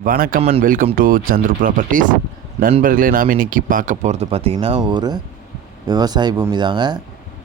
வணக்கம் and welcome to Chandru properties நண்பர்களே நாம் இன்றைக்கி பார்க்க போகிறது பார்த்திங்கன்னா ஒரு விவசாய பூமி தாங்க.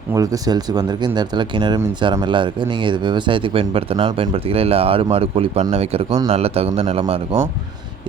உங்களுக்கு சேல்ஸுக்கு வந்திருக்கு. இந்த இடத்துல கிணறு மின்சாரம் எல்லாம் இருக்குது நீங்கள் இது விவசாயத்துக்கு பயன்படுத்தினாலும் பயன்படுத்திக்கலாம். இல்லை ஆடு மாடு கோழி பண்ண வைக்கிறதுக்கும் நல்ல தகுந்த நிலமாக இருக்கும்.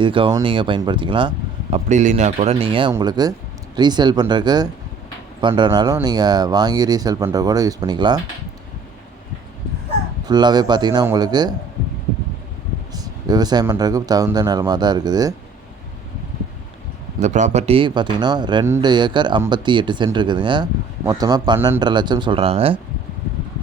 இதுக்காகவும் நீங்கள் பயன்படுத்திக்கலாம். அப்படி இல்லைன்னா கூட நீங்கள் உங்களுக்கு ரீசேல் பண்ணுறதுக்கு பண்ணுறனாலும் நீங்கள் வாங்கி ரீசேல் பண்ணுற கூட யூஸ் பண்ணிக்கலாம். ஃபுல்லாகவே பார்த்திங்கன்னா உங்களுக்கு விவசாயம் பண்ணுறதுக்கு தகுந்த நிலமாக தான் இருக்குது. இந்த ப்ராப்பர்ட்டி பார்த்திங்கன்னா ரெண்டு ஏக்கர் ஐம்பத்தி எட்டு சென்ட் இருக்குதுங்க. மொத்தமாக பன்னெண்டரை லட்சம் சொல்கிறாங்க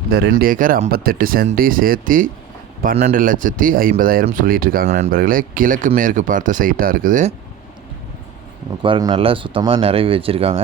இந்த ரெண்டு ஏக்கர் ஐம்பத்தெட்டு சென்ட்டையும் சேர்த்து பன்னெண்டு லட்சத்தி ஐம்பதாயிரம் சொல்லிகிட்ருக்காங்க நண்பர்களே. கிழக்கு மேற்கு பார்த்த சைட்டாக இருக்குது. உங்களுக்கு பாருங்க நல்லா சுத்தமாக நிறைவு வச்சுருக்காங்க.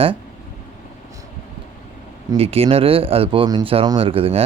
இங்கே கிணறு அது போக மின்சாரமும் இருக்குதுங்க.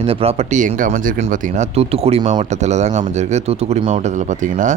இந்த ப்ராப்பர்ட்டி எங்கே அமைஞ்சிருக்குன்னு பார்த்தீங்கன்னா தூத்துக்குடி மாவட்டத்தில் தாங்க அமைஞ்சிருக்கு. தூத்துக்குடி மாவட்டத்தில் பார்த்தீங்கன்னா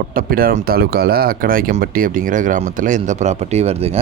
ஒட்டப்பிடாரம் தாலுக்காவில் அக்கநாயக்கம்பட்டி அப்படிங்கிற கிராமத்தில் இந்த ப்ராப்பர்ட்டி வருதுங்க.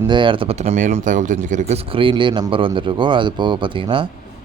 இந்த இடத்த பற்றின மேலும் தகவல் தெரிஞ்சுக்கிறதுக்கு ஸ்க்ரீன்லேயே நம்பர் வந்துட்டுருக்கோம். அது போக பார்த்தீங்கன்னா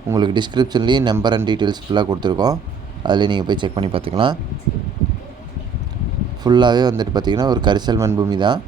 உங்களுக்கு டிஸ்கிரிப்ஷன்லேயும் நம்பர் அண்ட் டீட்டெயில்ஸ் ஃபுல்லாக கொடுத்துருக்கோம். அதில் நீங்கள் போய் செக் பண்ணி பார்த்துக்கலாம். ஃபுல்லாகவே வந்துட்டு பார்த்தீங்கன்னா ஒரு கரிசல் மண் பூமி தான்.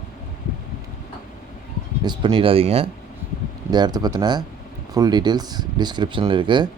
மிஸ் பண்ணிடாதீங்க. இந்த இடத்த பற்றின ஃபுல் டீட்டெயில்ஸ் டிஸ்கிரிப்ஷனில் இருக்குது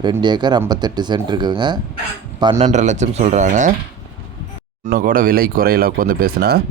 ரெண்டு ஏக்கர் ஐம்பத்தெட்டு சென்ட் இருக்குதுங்க. பன்னெண்டரை லட்சம் சொல்கிறாங்க இன்னும் கூட விலை குறையில உட்காந்து பேசுனா.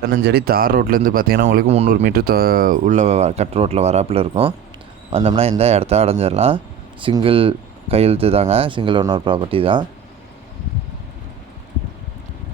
பதினஞ்சடி தார் ரோட்லேருந்து பார்த்தீங்கன்னா உங்களுக்கு முந்நூறு மீட்டர் உள்ள வ- கட் ரோட்டில் வராப்பில் இருக்கும். வந்தோம்னா இந்த இடத்த அடைஞ்சிடலாம். சிங்கிள் கையெழுத்து தாங்க. சிங்கிள் ஓனர் ப்ராப்பர்ட்டி தான்.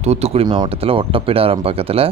தூத்துக்குடி மாவட்டத்தில் ஒட்டப்பிடாரம் பக்கத்தில்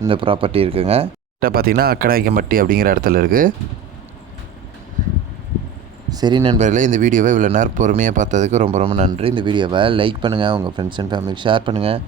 இந்த ப்ராப்பர்ட்டி இருக்குங்க. பார்த்தீங்கன்னா அக்கடாய்க்கம்பட்டி அப்படிங்கிற இடத்துல இருக்குது சரி நண்பர்களே இந்த வீடியோவை இவ்வளோ நேரம் பொறுமையாக பார்த்ததுக்கு ரொம்ப ரொம்ப நன்றி. இந்த வீடியோவை லைக் பண்ணுங்கள் உங்கள் ஃப்ரெண்ட்ஸ் அண்ட் ஃபேமிலிக்கு ஷேர் பண்ணுங்கள்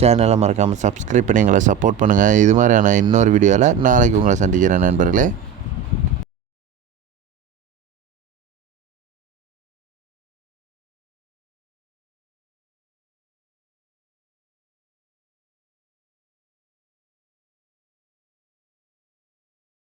சேனலை மறக்காமல் சப்ஸ்கிரைப் பண்ணி எங்களை சப்போர்ட் பண்ணுங்கள் இது மாதிரியான இன்னொரு வீடியோவில் நாளைக்கு உங்களை சந்திக்கிறேன் நண்பர்களே.